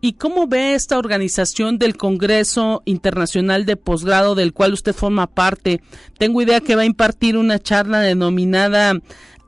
¿Y cómo ve esta organización del Congreso Internacional de Posgrado del cual usted forma parte? Tengo idea que va a impartir una charla denominada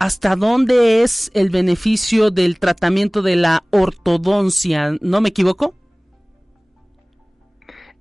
¿Hasta dónde es el beneficio del tratamiento de la ortodoncia? ¿No me equivoco?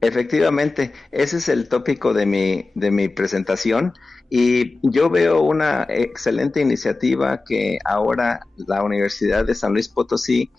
Efectivamente, ese es el tópico de mi, de mi presentación y yo veo una excelente iniciativa que ahora la Universidad de San Luis Potosí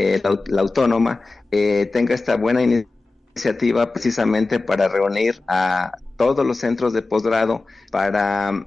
eh, la, autónoma, eh, tenga esta buena iniciativa precisamente para reunir a todos los centros de posgrado para um,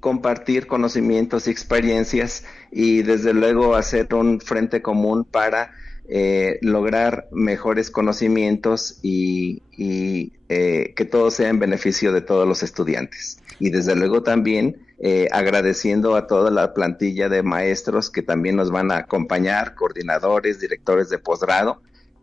compartir conocimientos y experiencias y desde luego hacer un frente común para eh, lograr mejores conocimientos y, que todo sea en beneficio de todos los estudiantes. Y desde luego también eh, agradeciendo a toda la plantilla de maestros que también nos van a acompañar, coordinadores, directores de posgrado,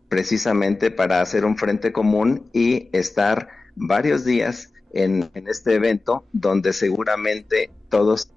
precisamente para hacer un frente común y estar varios días en, en este evento donde seguramente todos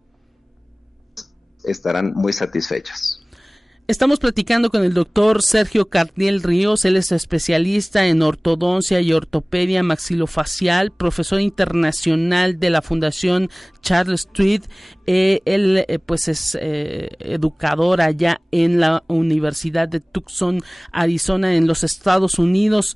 estarán muy satisfechos. Estamos platicando con el doctor Sergio Carniel Ríos, él es especialista en ortodoncia y ortopedia maxilofacial, profesor internacional de la Fundación Charles Street. Eh, él eh, pues es eh, educador allá en la Universidad de Tucson, Arizona, en los Estados Unidos.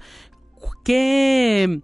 ¿Qué,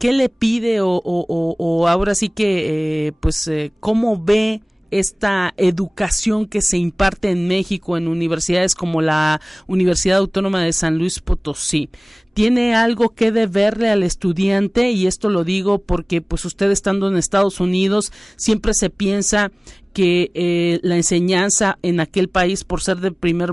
qué le pide o, o ahora sí que pues cómo ve esta educación que se imparte en México en universidades como la Universidad Autónoma de San Luis Potosí tiene algo que deberle al estudiante y esto lo digo porque pues usted estando en Estados Unidos siempre se piensa que eh, la enseñanza en aquel país por ser del primer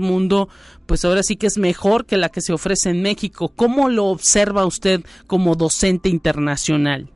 mundo pues ahora sí que es mejor que la que se ofrece en México. ¿Cómo lo observa usted como docente internacional?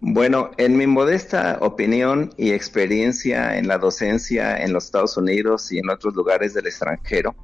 Bueno, en mi modesta opinión y experiencia en la docencia en los Estados Unidos y en otros lugares del extranjero,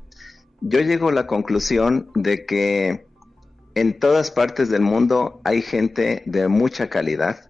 yo llego a la conclusión de que en todas partes del mundo hay gente de mucha calidad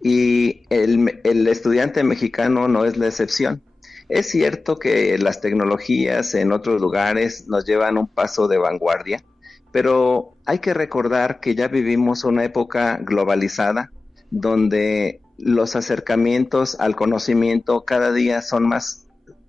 y el, el estudiante mexicano no es la excepción. Es cierto que las tecnologías en otros lugares nos llevan un paso de vanguardia, pero hay que recordar que ya vivimos una época globalizada donde los acercamientos al conocimiento cada día son más,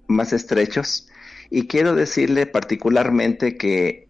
más estrechos. Y quiero decirle particularmente que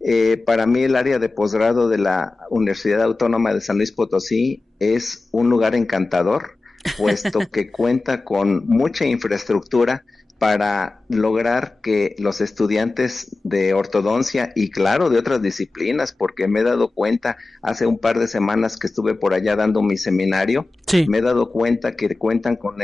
eh, para mí el área de posgrado de la Universidad Autónoma de San Luis Potosí es un lugar encantador, puesto que cuenta con mucha infraestructura para lograr que los estudiantes de ortodoncia y claro de otras disciplinas, porque me he dado cuenta hace un par de semanas que estuve por allá dando mi seminario, me he dado cuenta que cuentan con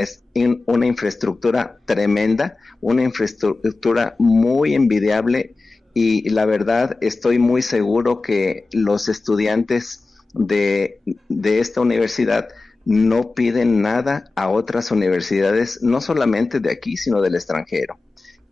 una infraestructura tremenda, una infraestructura muy envidiable y la verdad estoy muy seguro que los estudiantes de, de esta universidad no piden nada a otras universidades, no solamente de aquí, sino del extranjero.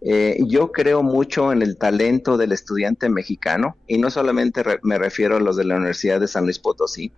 Eh, yo creo mucho en el talento del estudiante mexicano y no solamente me refiero a los de la Universidad de San Luis Potosí.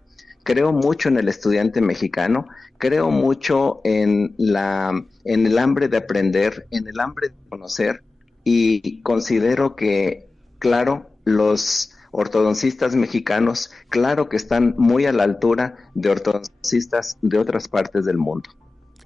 Creo mucho en el estudiante mexicano, creo mucho en la en el hambre de aprender, en el hambre de conocer y considero que claro, los ortodoncistas mexicanos, claro que están muy a la altura de ortodoncistas de otras partes del mundo.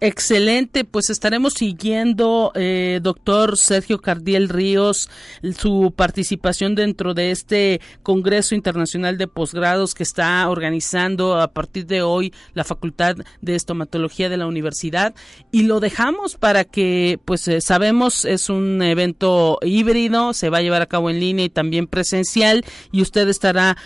Excelente, pues estaremos siguiendo, eh, doctor Sergio Cardiel Ríos, su participación dentro de este Congreso Internacional de Posgrados que está organizando a partir de hoy la Facultad de Estomatología de la Universidad. Y lo dejamos para que, pues eh, sabemos, es un evento híbrido, se va a llevar a cabo en línea y también presencial y usted estará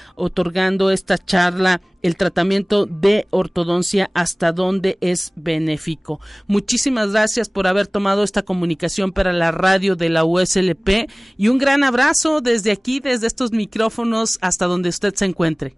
otorgando esta charla el tratamiento de ortodoncia hasta dónde es benéfico. Muchísimas gracias por haber tomado esta comunicación para la radio de la USLP y un gran abrazo desde aquí, desde estos micrófonos hasta donde usted se encuentre.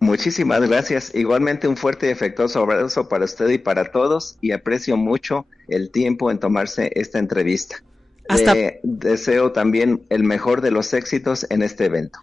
Muchísimas gracias. Igualmente un fuerte y afectuoso abrazo para usted y para todos y aprecio mucho el tiempo en tomarse esta entrevista. Hasta... deseo también el mejor de los éxitos en este evento.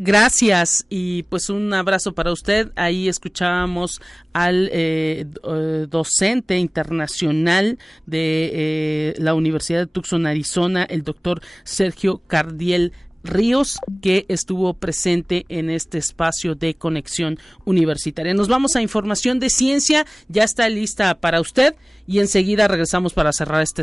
Gracias y pues un abrazo para usted. Ahí escuchábamos al eh, eh, docente internacional de eh, la Universidad de Tucson, Arizona, el doctor Sergio Cardiel Ríos, que estuvo presente en este espacio de conexión universitaria. Nos vamos a información de ciencia, ya está lista para usted y enseguida regresamos para cerrar este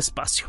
espacio.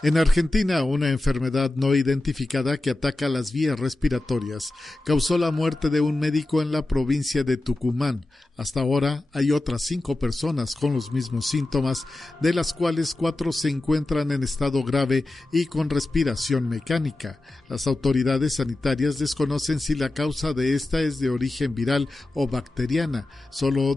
En Argentina, una enfermedad no identificada que ataca las vías respiratorias causó la muerte de un médico en la provincia de Tucumán. Hasta ahora hay otras cinco personas con los mismos síntomas, de las cuales cuatro se encuentran en estado grave y con respiración mecánica. Las autoridades sanitarias desconocen si la causa de esta es de origen viral o bacteriana. Solo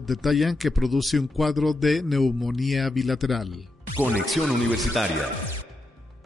detallan que produce un cuadro de neumonía bilateral. Conexión Universitaria.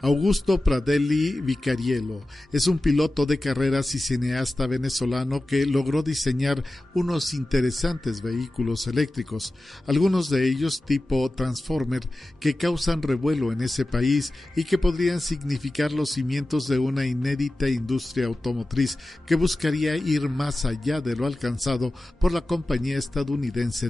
Augusto Pradelli Vicariello es un piloto de carreras y cineasta venezolano que logró diseñar unos interesantes vehículos eléctricos, algunos de ellos tipo Transformer, que causan revuelo en ese país y que podrían significar los cimientos de una inédita industria automotriz que buscaría ir más allá de lo alcanzado por la compañía estadounidense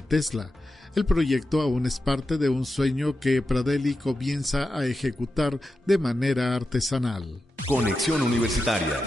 Tesla. El proyecto aún es parte de un sueño que Pradelli comienza a ejecutar de manera artesanal. Conexión Universitaria.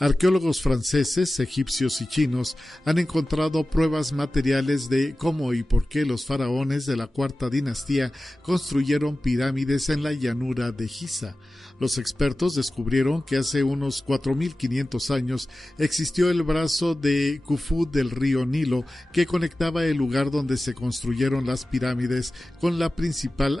Arqueólogos franceses, egipcios y chinos han encontrado pruebas materiales de cómo y por qué los faraones de la cuarta dinastía construyeron pirámides en la llanura de Giza. Los expertos descubrieron que hace unos 4.500 años existió el brazo de Khufu del río Nilo que conectaba el lugar donde se construyeron las pirámides con la principal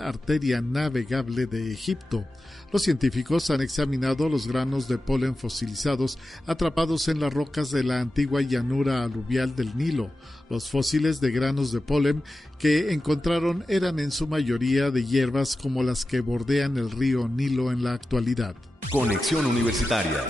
arteria navegable de Egipto. Los científicos han examinado los granos de polen fosilizados atrapados en las rocas de la antigua llanura aluvial del Nilo. Los fósiles de granos de polen que encontraron eran en su mayoría de hierbas como las que bordean el río Nilo en la actualidad. Conexión Universitaria.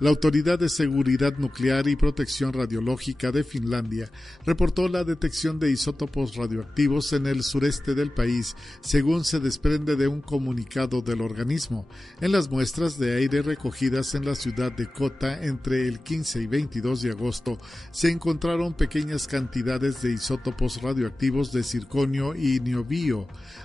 La Autoridad de Seguridad Nuclear y Protección Radiológica de Finlandia reportó la detección de isótopos radioactivos en el sureste del país, según se desprende de un comunicado del organismo. En las muestras de aire recogidas en la ciudad de Kota entre el 15 y 22 de agosto, se encontraron pequeñas cantidades de isótopos radioactivos de circonio y niobio,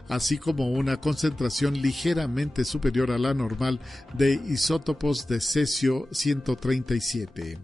así como una concentración ligeramente superior a la normal de isótopos de cesio 137.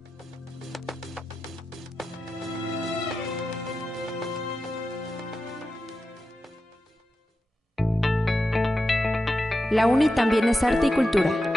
La UNI también es arte y cultura.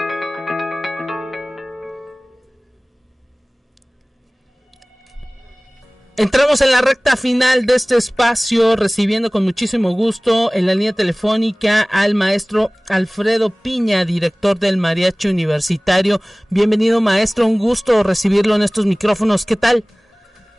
Entramos en la recta final de este espacio, recibiendo con muchísimo gusto en la línea telefónica al maestro Alfredo Piña, director del Mariachi Universitario. Bienvenido maestro, un gusto recibirlo en estos micrófonos. ¿Qué tal?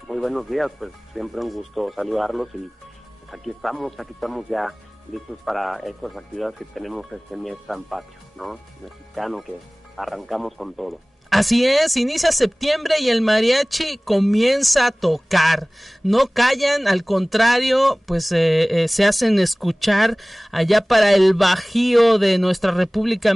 Muy buenos días, pues siempre un gusto saludarlos y pues, aquí estamos, aquí estamos ya listos para estas actividades que tenemos este mes tan patrio, ¿no? Mexicano que arrancamos con todo. Así es, inicia septiembre y el mariachi comienza a tocar. No callan, al contrario, pues eh, eh, se hacen escuchar allá para el Bajío de nuestra República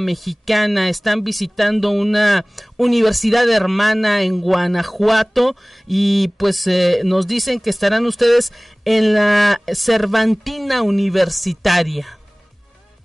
Mexicana. Están visitando una universidad hermana en Guanajuato y pues eh, nos dicen que estarán ustedes en la Cervantina Universitaria.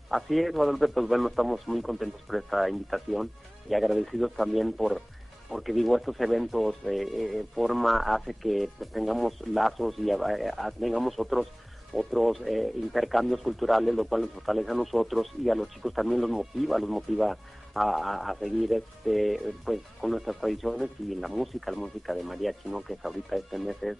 Así es, Guadalupe, pues bueno, estamos muy contentos por esta invitación y agradecidos también por porque digo estos eventos eh, eh forma hace que tengamos lazos y eh, tengamos otros otros intercambios culturales lo cual nos fortalece a nosotros y a los chicos también los motiva los motiva a, a, seguir este pues con nuestras tradiciones y la música la música de mariachi no que es ahorita este mes es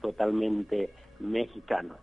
totalmente mexicano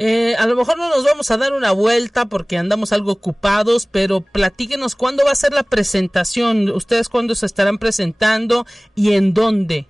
eh, a lo mejor no nos vamos a dar una vuelta porque andamos algo ocupados, pero platíquenos cuándo va a ser la presentación, ustedes cuándo se estarán presentando y en dónde.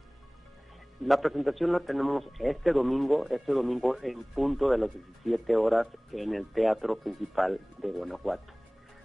La presentación la tenemos este domingo, este domingo en punto de las 17 horas en el Teatro Principal de Guanajuato.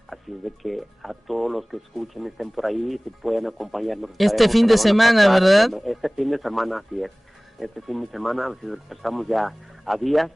Así es de que a todos los que escuchen estén por ahí, si pueden acompañarnos. Este fin de semana, ¿verdad? Este fin de semana, así es. Este fin de semana, así estamos ya a días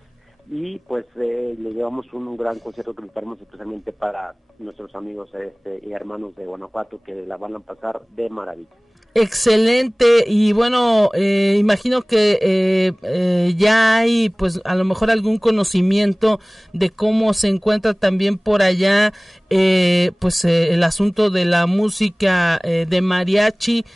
y pues eh, le llevamos un, gran concierto que preparamos especialmente para nuestros amigos este, y hermanos de Guanajuato que la van a pasar de maravilla. Excelente y bueno, eh, imagino que eh, ya hay pues a lo mejor algún conocimiento de cómo se encuentra también por allá pues el asunto de la música de mariachi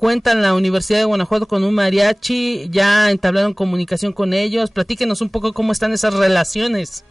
cuentan la Universidad de Guanajuato con un mariachi, ya entablaron comunicación con ellos, platíquenos un poco cómo están esas relaciones.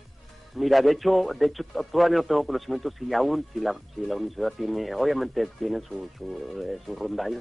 Mira, de hecho, de hecho todavía no tengo conocimiento si aún si la si la universidad tiene, obviamente tiene su su, eh,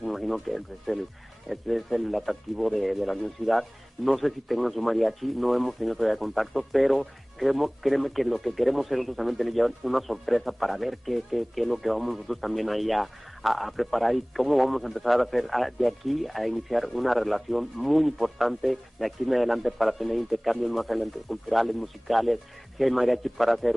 me imagino que es el este es el atractivo de, la universidad. No sé si tengan su mariachi, no hemos tenido todavía contacto, pero creemos, créeme que lo que queremos hacer nosotros también tener una sorpresa para ver qué, qué, qué, es lo que vamos nosotros también ahí a, a, preparar y cómo vamos a empezar a hacer de aquí a iniciar una relación muy importante de aquí en adelante para tener intercambios más adelante culturales, musicales, si hay mariachi para hacer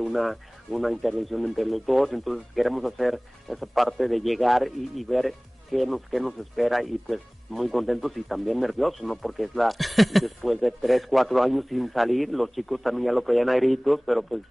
una, una intervención entre los dos, entonces queremos hacer esa parte de llegar y, y ver qué nos, qué nos espera y pues muy contentos y también nerviosos, ¿no? Porque es la, después de tres, cuatro años sin salir, los chicos también ya lo pedían a gritos, pero pues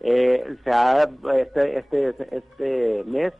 eh, se ha, este, este, este mes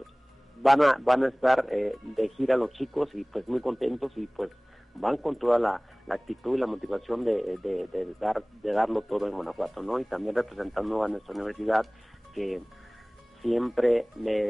van a, van a estar eh, de gira los chicos y pues muy contentos y pues van con toda la, actitud y la motivación de, de, de, dar, de darlo todo en Guanajuato, ¿no? Y también representando a nuestra universidad que siempre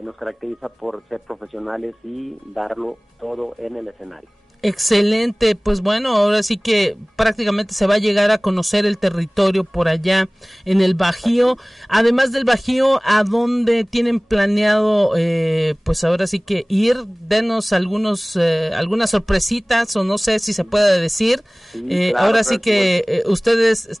nos caracteriza por ser profesionales y darlo todo en el escenario. Excelente, pues bueno, ahora sí que prácticamente se va a llegar a conocer el territorio por allá en el Bajío. Además del Bajío, ¿a dónde tienen planeado, eh, pues ahora sí que ir? Denos algunos, eh, algunas sorpresitas o no sé si se puede decir. Eh, ahora sí que ustedes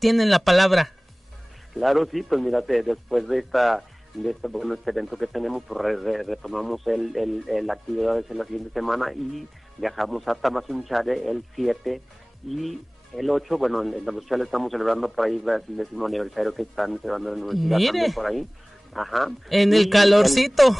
tienen la palabra. Claro, sí, pues mírate, después de esta de este bueno este evento que tenemos pues retomamos el, el, actividades en la siguiente semana y viajamos hasta Mazunchale el 7 y el 8 bueno en, en Chale estamos celebrando por ahí el décimo aniversario que están celebrando en la universidad por ahí Ajá. En el calorcito.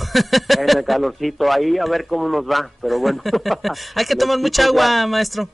En el calorcito, ahí a ver cómo nos va, pero bueno. Hay que tomar mucha agua, maestro.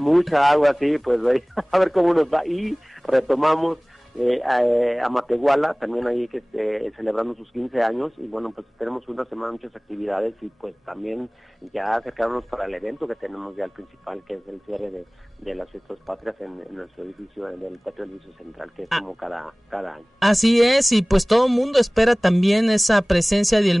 Mucha agua, sí, pues ahí, a ver cómo nos va. Y retomamos eh, eh, a, también ahí que esté celebrando sus 15 años y bueno, pues tenemos una semana muchas actividades y pues también ya acercarnos para el evento que tenemos ya el principal, que es el cierre de, de las fiestas patrias en, nuestro edificio, del patio del edificio central, que es ah. como cada, cada año. Así es, y pues todo el mundo espera también esa presencia del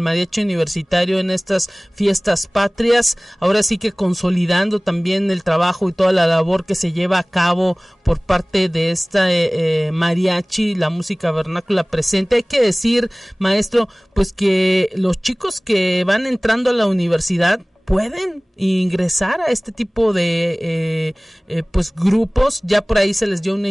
mariachi universitario en estas fiestas patrias, ahora sí que consolidando también el trabajo y toda la labor que se lleva a cabo por parte de esta eh, eh mariachi, la música vernácula presente. Hay que decir, maestro, pues que los chicos que van entrando a la universidad pueden ingresar a este tipo de eh, eh, pues grupos. Ya por ahí se les dio una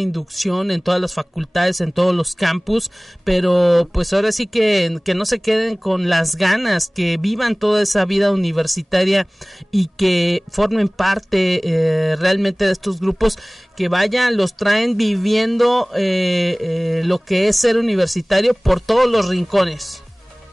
inducción en todas las facultades en todos los campus pero pues ahora sí que, que no se queden con las ganas que vivan toda esa vida universitaria y que formen parte eh, realmente de estos grupos que vayan los traen viviendo lo que es ser universitario por todos los rincones.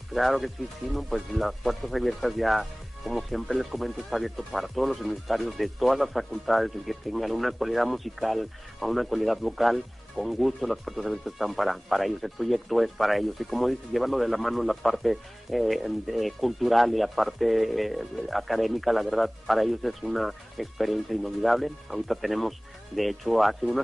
Claro que sí sí no pues las puertas abiertas ya como siempre les comento, está abierto para todos los universitarios de todas las facultades, el que tengan una cualidad musical o una cualidad vocal, con gusto las puertas abiertas están para, para ellos, el proyecto es para ellos. Y como dices, llevando de la mano la parte eh, cultural y la parte eh, académica, la verdad, para ellos es una experiencia inolvidable. Ahorita tenemos, de hecho, hace una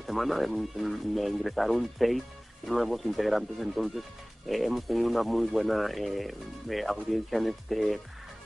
semana me ingresaron seis nuevos integrantes, entonces eh, hemos tenido una muy buena audiencia en este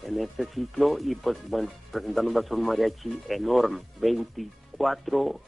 en este ciclo y pues bueno, presentando un mariachi enorme, 24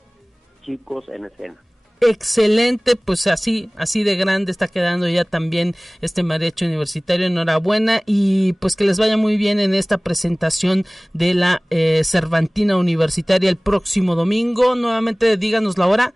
chicos en escena excelente, pues así, así de grande está quedando ya también este mariachi universitario. Enhorabuena y pues que les vaya muy bien en esta presentación de la eh, Cervantina Universitaria el próximo domingo. Nuevamente díganos la hora.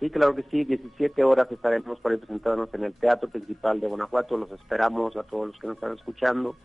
Sí, claro que sí, 17 horas estaremos para presentarnos en el Teatro Principal de Guanajuato. Los esperamos a todos los que nos están escuchando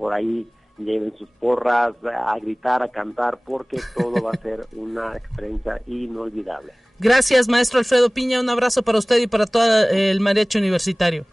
por ahí lleven sus porras a gritar, a cantar, porque todo va a ser una experiencia inolvidable. Gracias, maestro Alfredo Piña. Un abrazo para usted y para todo el mariachi universitario.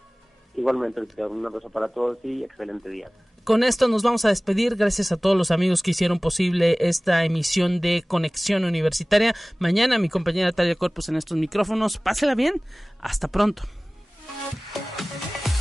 Igualmente, un abrazo para todos y excelente día. Con esto nos vamos a despedir. Gracias a todos los amigos que hicieron posible esta emisión de Conexión Universitaria. Mañana mi compañera Talia Corpus en estos micrófonos. Pásela bien. Hasta pronto.